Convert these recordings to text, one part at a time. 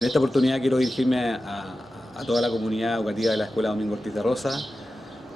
En esta oportunidad quiero dirigirme a, toda la comunidad educativa de la Escuela Domingo Ortiz de Rosa.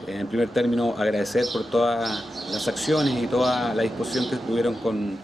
En primer término, agradecer por todas las acciones y toda la disposición que tuvieron con,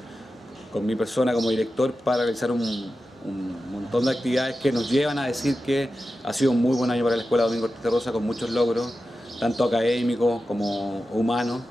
con mi persona como director para realizar un, un, montón de actividades que nos llevan a decir que ha sido un muy buen año para la Escuela Domingo Ortiz de Rosa con muchos logros, tanto académicos como humanos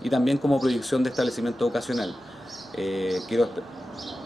y también como proyección de establecimiento educacional. Eh, quiero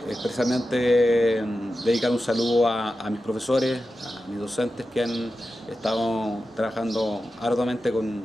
expresamente mm, dedicar un saludo a, mis profesores, a mis docentes que han estado trabajando arduamente con,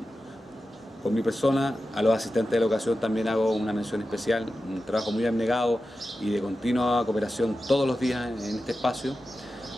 con mi persona, a los asistentes de la educación también hago una mención especial, un trabajo muy abnegado y de continua cooperación todos los días en este espacio.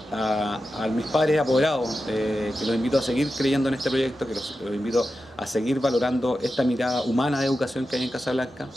A, mis padres apoderados, eh, que los invito a seguir creyendo en este proyecto, que los invito a seguir valorando esta mirada humana de educación que hay en Casablanca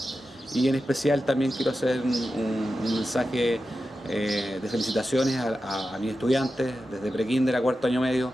y en especial también quiero hacer un, mensaje eh, de felicitaciones a, mis estudiantes desde prekinder a cuarto año medio,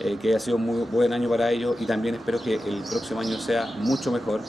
eh, que ha sido un muy buen año para ellos y también espero que el próximo año sea mucho mejor.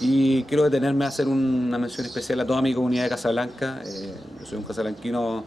Y quiero detenerme a hacer una mención especial a toda mi comunidad de Casablanca. Eh, yo soy un casablanquino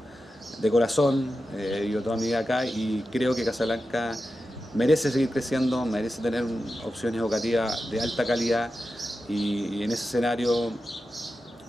de corazón, vivo toda mi vida acá y creo que Casablanca merece seguir creciendo, merece tener opciones educativas de alta calidad y, en ese escenario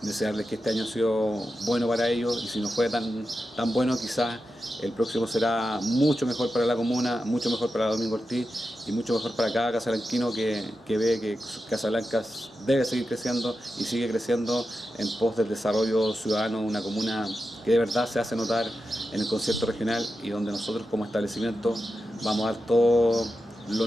desearles que este año ha sido bueno para ellos y si no fue tan, tan bueno quizás el próximo será mucho mejor para la comuna, mucho mejor para Domingo Ortiz y mucho mejor para cada casalanquino que, que ve que Casablanca debe seguir creciendo y sigue creciendo en pos del desarrollo ciudadano, una comuna que de verdad se hace notar en el concierto regional y donde nosotros como establecimiento vamos a dar todo lo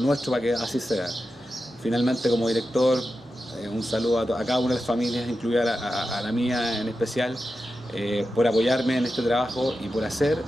nuestro para que así sea. Finalmente como director eh, un saludo a, cada una de las familias, incluida a, la mía en especial, eh, por apoyarme en este trabajo y por hacer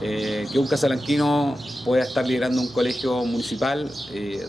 eh, que un casalanquino pueda estar liderando un colegio municipal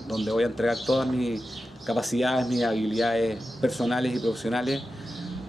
donde voy a entregar todas mis capacidades, mis habilidades personales y profesionales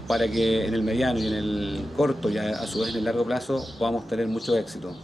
para que en el mediano y en el corto y a, su vez en el largo plazo podamos tener mucho éxito.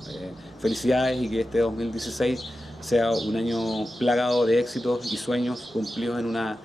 felicidades y que este 2016 sea un año plagado de éxitos y sueños cumplidos en una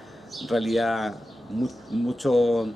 realidad mucho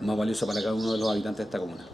más valiosa para cada uno de los habitantes de esta comuna.